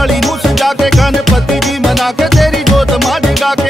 ਫੁੱਲਾਂ ਨਾਲ ਥਾਲੀ ਨੂੰ ਸਜਾ ਕੇ ਗਣਪਤੀ ਜੀ ਮਨਾ ਕੇ ਤੇਰੀ ਜੋਤ ਮਾਂ ਜਗਾ ਕੇ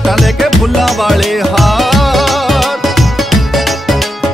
ਨਾਰੀਅਲ ਪੇਟਾਂ ਲੈ ਕੇ ਫੁੱਲਾਂ ਵਾਲੇ ਹਾਰ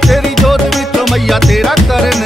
ਤੇਰੀ ਜੋਤ ਵਿੱਚ ਮਈਆ ਤੇਰਾ ਕਰਨ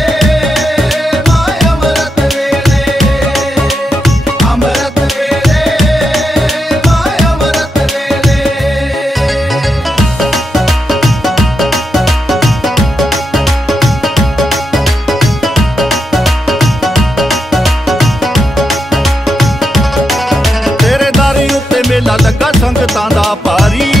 ਮੇਲਾ ਸੰਗਤਾਂ ਦਾ ਭਾਰੀ।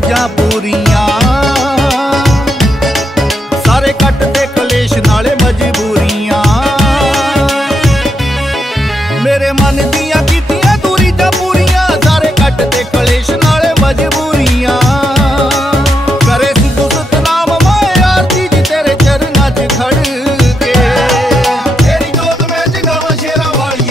de Apurim